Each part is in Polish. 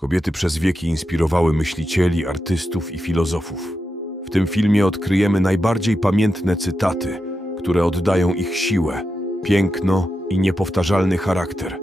Kobiety przez wieki inspirowały myślicieli, artystów i filozofów. W tym filmie odkryjemy najbardziej pamiętne cytaty, które oddają ich siłę, piękno i niepowtarzalny charakter.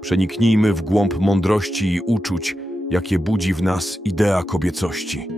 Przeniknijmy w głąb mądrości i uczuć, jakie budzi w nas idea kobiecości.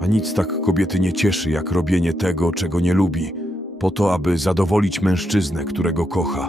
A nic tak kobiety nie cieszy, jak robienie tego, czego nie lubi, po to, aby zadowolić mężczyznę, którego kocha.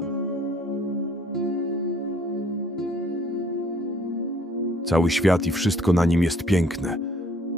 Cały świat i wszystko na nim jest piękne,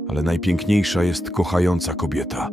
ale najpiękniejsza jest kochająca kobieta.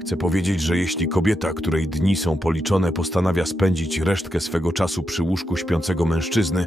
Chcę powiedzieć, że jeśli kobieta, której dni są policzone, postanawia spędzić resztkę swego czasu przy łóżku śpiącego mężczyzny,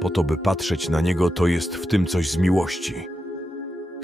po to, by patrzeć na niego, to jest w tym coś z miłości.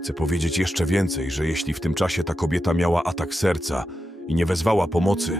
Chcę powiedzieć jeszcze więcej, że jeśli w tym czasie ta kobieta miała atak serca i nie wezwała pomocy,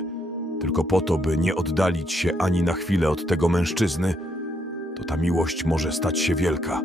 tylko po to, by nie oddalić się ani na chwilę od tego mężczyzny, to ta miłość może stać się wielka.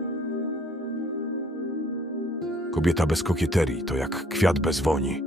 Kobieta bez kokieterii to jak kwiat bez woni.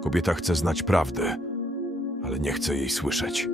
Kobieta chce znać prawdę, ale nie chce jej słyszeć.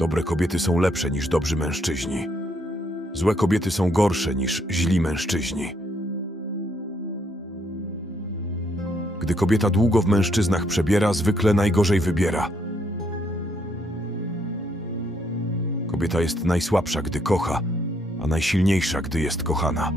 Dobre kobiety są lepsze niż dobrzy mężczyźni. Złe kobiety są gorsze niż źli mężczyźni. Gdy kobieta długo w mężczyznach przebiera, zwykle najgorzej wybiera. Kobieta jest najsłabsza, gdy kocha, a najsilniejsza, gdy jest kochana.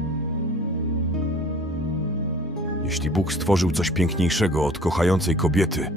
Jeśli Bóg stworzył coś piękniejszego od kochającej kobiety,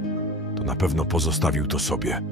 to na pewno pozostawił to sobie.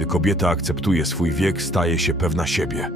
Kiedy kobieta akceptuje swój wiek, staje się pewna siebie.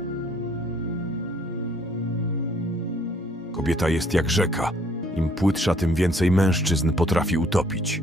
Kobieta jest jak rzeka. Im płytsza, tym więcej mężczyzn potrafi utopić.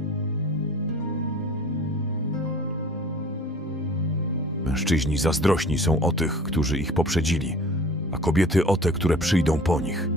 Mężczyźni zazdrośni są o tych, którzy ich poprzedzili, a kobiety o te, które przyjdą po nich.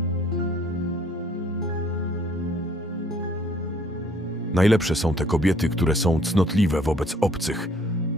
Najlepsze są te kobiety, które są cnotliwe wobec obcych,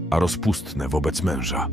a rozpustne wobec męża.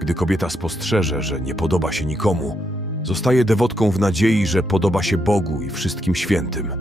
Gdy kobieta spostrzeże, że nie podoba się nikomu, zostaje dewotką w nadziei, że podoba się Bogu i wszystkim świętym.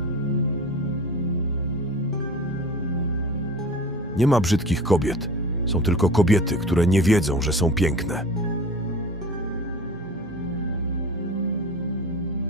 Nie ma brzydkich kobiet, są tylko kobiety, które nie wiedzą, że są piękne.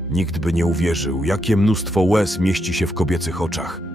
Nikt by nie uwierzył, jakie mnóstwo łez mieści się w kobiecych oczach.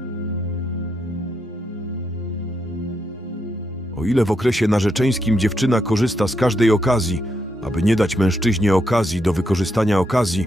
O ile w okresie narzeczeńskim dziewczyna korzysta z każdej okazji, aby nie dać mężczyźnie okazji do wykorzystania okazji,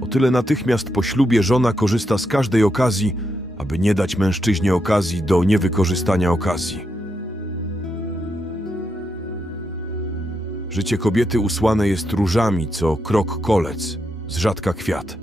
o tyle natychmiast po ślubie żona korzysta z każdej okazji, aby nie dać mężczyźnie okazji do niewykorzystania okazji. Życie kobiety usłane jest różami, co krok kolec, z rzadka kwiat.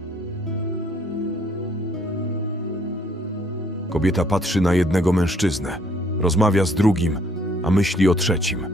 Kobieta patrzy na jednego mężczyznę, rozmawia z drugim, a myśli o trzecim.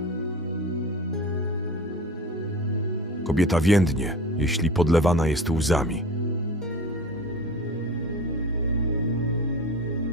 Kobieta więdnie, jeśli podlewana jest łzami.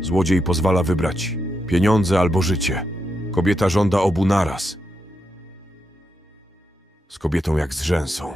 Złodziej pozwala wybrać pieniądze albo życie. Kobieta żąda obu naraz. Z kobietą jak z rzęsą.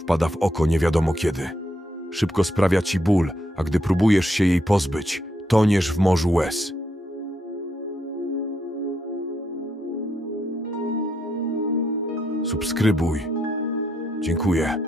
Wpada w oko nie wiadomo kiedy. Szybko sprawia ci ból, a gdy próbujesz się jej pozbyć, toniesz w morzu łez. Subskrybuj. Dziękuję.